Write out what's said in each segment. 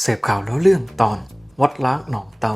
เสพข่าวแล้วเรื่องตอนวัดล้างหนองเตา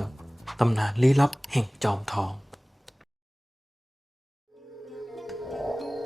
ตำนานลี้ลับแห่งจอมทอง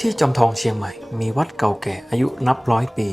ที่จอมทองเชียงใหม่มีวัดเก่าแก่อายุนับร้อยปี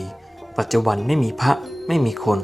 ปัจจุบันไม่มีพระไม่มีคน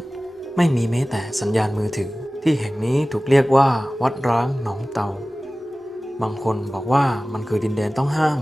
ไม่มีแม้แต่สัญญาณมือถือ ที่แห่งนี้ถูกเรียกว่า วัดร้างหนองเตา บางคนบอกว่ามันคือดินแดนต้องห้าม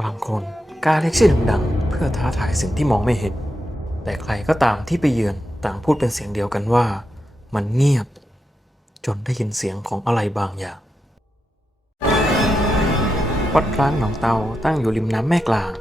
บางคนกล้าเรียกชื่อดังๆเพื่อท้าทายสิ่งที่มองไม่เห็น แต่ใครก็ตามที่ไปเยือน ต่างพูดเป็นเสียงเดียวกันว่า มันเงียบ จนได้ยินเสียงของอะไรบางอย่าง วัดร้างหนองเตาตั้งอยู่ริมน้ำแม่กลาง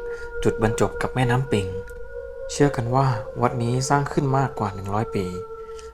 จุดบรรจบกับแม่น้ำปิง เชื่อกันว่าวัดนี้สร้างขึ้นมากกว่า 100 ปี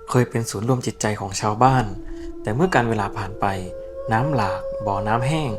เคยเป็นศูนย์รวมจิตใจของชาวบ้าน แต่เมื่อการเวลาผ่านไป น้ำหลาก บ่อน้ำแห้ง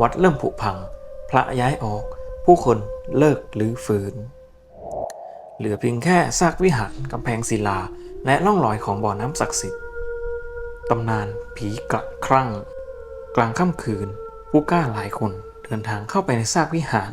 วัดเริ่มผุพัง พระย้ายออก ผู้คนเลิกหรือฝืน เหลือเพียงแค่ซากวิหารกำแพงศิลา และร่องรอยของบ่อน้ำศักดิ์สิทธิ์ตำนานผีกระครั่ง กลางค่ำคืน ผู้กล้าหลายคนเดินทางเข้าไปในซากวิหาร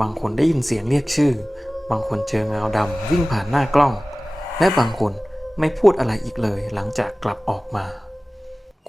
บางคนได้ยินเสียงเรียกชื่อ บางคนเจอเงาดำวิ่งผ่านหน้ากล้อง และบางคนไม่พูดอะไรอีกเลยหลังจากกลับออกมา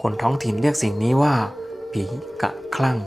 คนท้องถิ่นเรียกสิ่งนี้ว่า ผีกะคลั่ง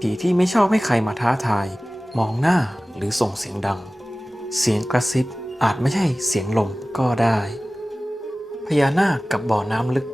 ผีที่ไม่ชอบให้ใครมาท้าทาย มองหน้าหรือส่งเสียงดัง เสียงกระซิบอาจไม่ใช่เสียงลมก็ได้ พญานาคกับบ่อน้ำลึก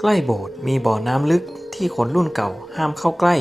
ใกล้โบสถ์มีบ่อน้ำลึกที่คนรุ่นเก่าห้ามเข้าใกล้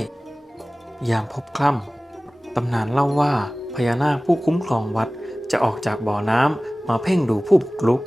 ยามพบคล่ำตำนานเล่าว่าพญานาคผู้คุ้มครองวัดจะออกจากบ่อน้ำมาเพ่งดูผู้บุกรุก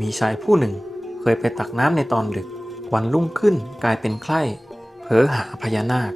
มีชายผู้หนึ่งเคยไปตักน้ำในตอนดึก วันรุ่งขึ้นกลายเป็นไข้เพ้อหาพญานาค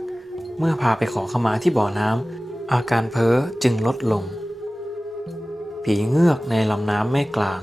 เมื่อพาไปขอขมาที่บ่อน้ำอาการเพ้อจึงลดลง ผีเงือกในลำน้ำแม่กลาง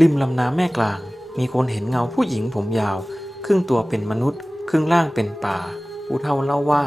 ริมลำน้ำแม่กลาง มีคนเห็นเงาผู้หญิงผมยาว ครึ่งตัวเป็นมนุษย์ ครึ่งล่างเป็นป่าผู้เฒ่าเล่าว่า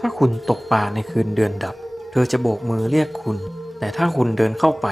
ถ้าคุณตกป่าในคืนเดือนดับ เธอจะโบกมือเรียกคุณ แต่ถ้าคุณเดินเข้าไป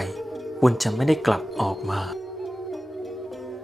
คุณจะไม่ได้กลับออกมา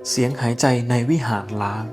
เสียงหายใจในวิหารล้าง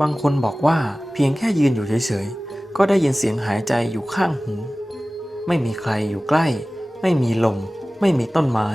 บางคนบอกว่าเพียงแค่ยืนอยู่เฉยๆก็ได้ยินเสียงหายใจอยู่ข้างหูไม่มีใครอยู่ใกล้ ไม่มีลม ไม่มีต้นไม้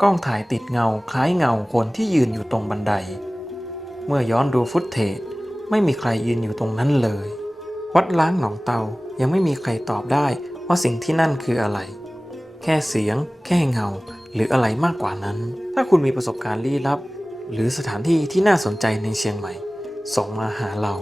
กล้องถ่ายติดเงาคล้ายเงาคนที่ยืนอยู่ตรงบันได เมื่อย้อนดูฟุตเทจไม่มีใครยืนอยู่ตรงนั้นเลย วัดล้างหนองเตายังไม่มีใครตอบได้ว่าสิ่งที่นั่นคืออะไร แค่เสียง แค่เงา หรืออะไรมากกว่านั้น ถ้าคุณมีประสบการณ์ลี้ลับ หรือสถานที่ที่น่าสนใจในเชียงใหม่ ส่งมาหาเรา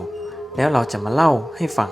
แล้วเราจะมาเล่าให้ฟัง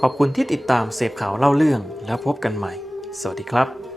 ขอบคุณที่ติดตามเสพข่าวเล่าเรื่องแล้วพบกันใหม่ สวัสดีครับ